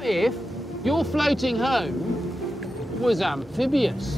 What if your floating home was amphibious?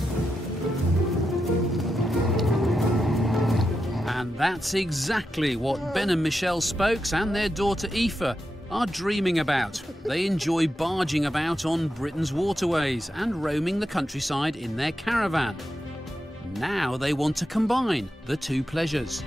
And that's exactly what Ben and Michelle Spokes and their daughter Aoife are dreaming about. They enjoy barging about on Britain's waterways and roaming the countryside in their caravan. Now they want to combine the two pleasures.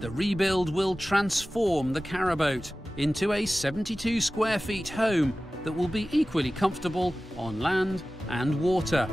The rebuild will transform the Caraboat into a 72 square feet home that will be equally comfortable on land and water.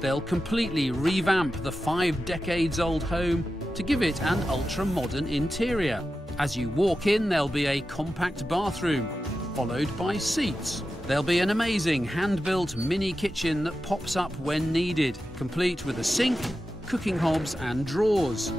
They'll completely revamp the five decades old home to give it an ultra modern interior. As you walk in, there'll be a compact bathroom, followed by seats. There'll be an amazing hand built mini kitchen that pops up when needed, complete with a sink, cooking hobs, and drawers.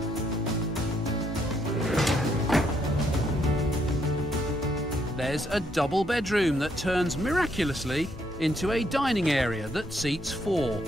There's a double bedroom that turns miraculously into a dining area that seats four,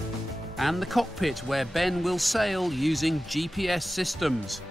and the cockpit where Ben will sail using GPS systems.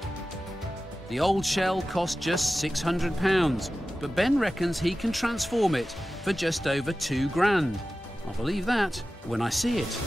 The old shell cost just £600, but Ben reckons he can transform it for just over two grand. I'll believe that when I see it.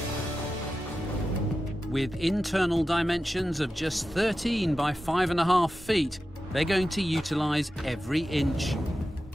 With internal dimensions of just 13 by 5.5 feet, they're going to utilise every inch.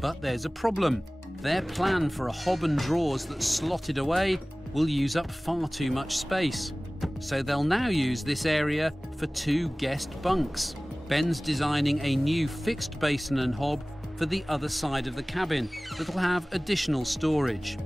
But there's a problem. Their plan for a hob and drawers that's slotted away will use up far too much space. So they'll now use this area for two guest bunks. Ben's designing a new fixed basin and hob for the other side of the cabin that'll have additional storage.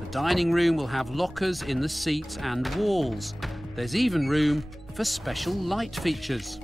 The dining room will have lockers in the seats and walls. There's even room for special light features.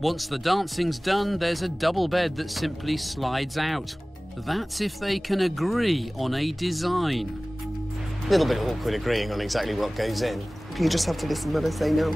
Once the dancing's done, there's a double bed that simply slides out. That's if they can agree on a design. A little bit awkward agreeing on exactly what goes in. You just have to listen when I say no.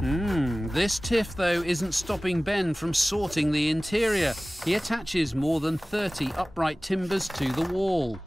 Hmm, this tiff, though, isn't stopping Ben from sorting the interior. He attaches more than 30 upright timbers to the wall,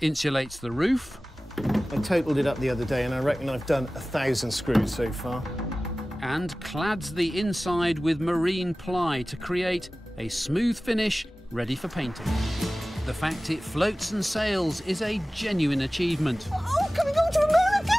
insulates the roof, I totaled it up the other day and I reckon I've done a thousand screws so far. and clads the inside with marine ply to create a smooth finish ready for painting. The fact it floats and sails is a genuine achievement. Oh, oh can we go to America?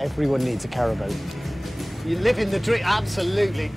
Everyone needs a caraboat. You live in the dream, absolutely.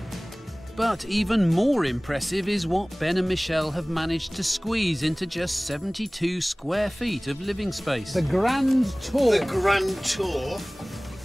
But even more impressive is what Ben and Michelle have managed to squeeze into just 72 square feet of living space. The grand tour. The grand tour.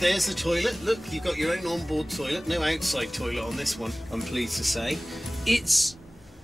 There's the toilet. Look, you've got your own onboard toilet. No outside toilet on this one, I'm pleased to say. It's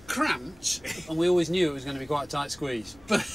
cramped, and we always knew it was going to be quite a tight squeeze. But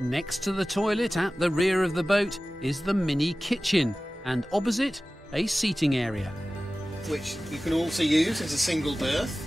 Next to the toilet at the rear of the boat is the mini kitchen, and opposite, a seating area. Which you can also use as a single berth.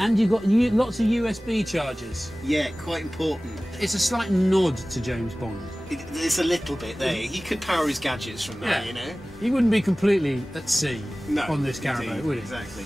And you've got lots of USB chargers. Yeah, quite important. It's a slight nod to James Bond. It, there's a little bit there. He could power his gadgets from there, Yeah. you know? He wouldn't be completely at sea No. on this caravan, would he? Exactly.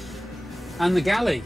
And the galley.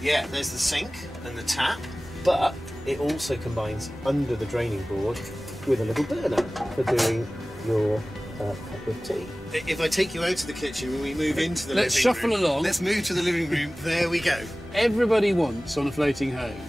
Yeah, there's the sink and the tap. But it also combines under the draining board with a little burner for doing your cup of tea. If I take you out of the kitchen and we move into the Let's shuffle room. along. Let's move to the living room. There we go. Everybody wants on a floating home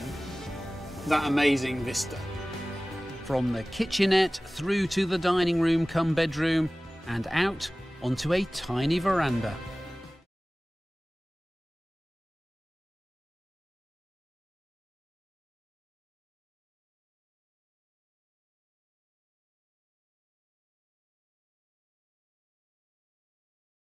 that amazing vista. From the kitchenette through to the dining room come bedroom and out onto a tiny veranda.